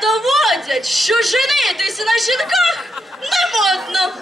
доводять, що женитись на жінках не модно.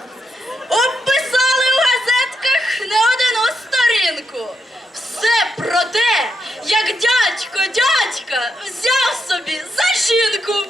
Обписали у газетках не одну сторінку. Все про те, як дядько дядька взяв собі за жінку.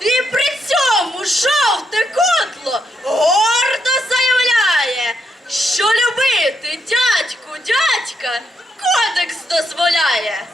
І при цьому жовте котло гордо заявляє, що любити дядьку дядька кодекс дозволяє.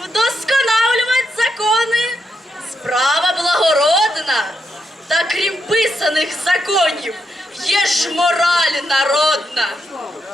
Вдосконалювати крім писаних законів, є ж мораль народна.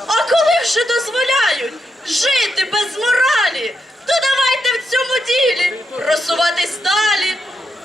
А коли вже дозволяють жити без моралі, то давайте в цьому ділі просуватись далі.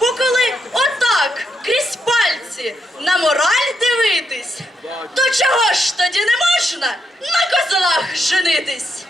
Бо коли отак крізь пальці на мораль дивитись, то чого ж тоді не можна на козлах женитись?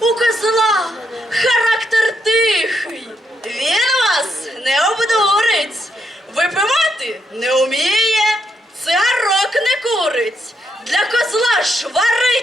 У козла характер тихий, він вас не обдурить, випивати не уміє, цигарок не курить. Для козла ж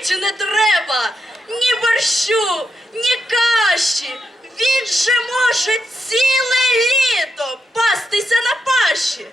варить не треба, ні борщу, ні каші. Він же може ціле літо пастися на паші.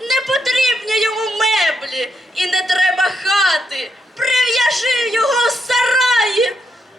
Не потрібні йому меблі і не треба хати. Прив'яжи його в сараї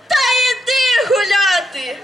та йди гуляти.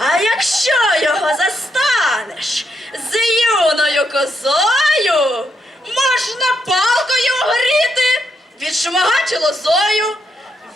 А якщо його застанеш з юною козою, можна палкою огріти, відшмагати лозою.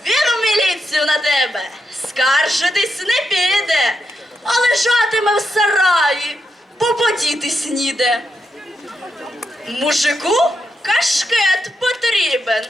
Він у міліцію на тебе скаржитись не піде, а лежатиме в сараї, бо подітись ніде. Мужику кашкет потрібен,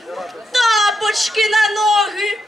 тапочки на ноги,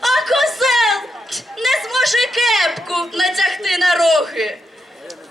а козел не зможе кепку натягти на роги.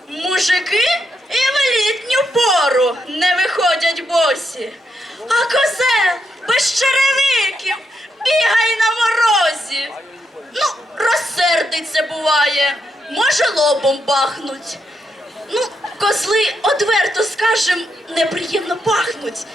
Мужики і в літню пору не виходять босі, а козел без може лобом бахнуть. Ну, козли, одверто скажем, неприємно пахнуть.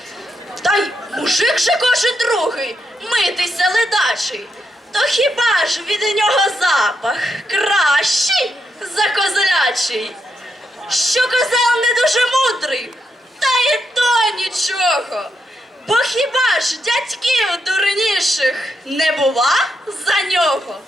Та й мужик же кожен другий, митися ледачий. То хіба ж від нього запах кращий за козлячий? Що козел не дуже мудрий, та і то нічого. Бо хіба ж дядьків дурніших не бува за нього?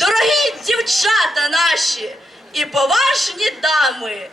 Дорогі дівчата наші і поважні дами,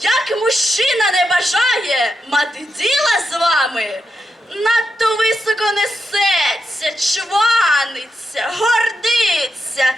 як мужчина не бажає мати діла з вами, надто високо несеться, чваниться, гордиться,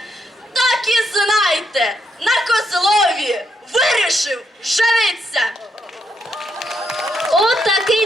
так і знайте, на козлові вирішив жениться. От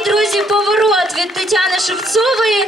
друзі, поворот від Тетяни Шевцової.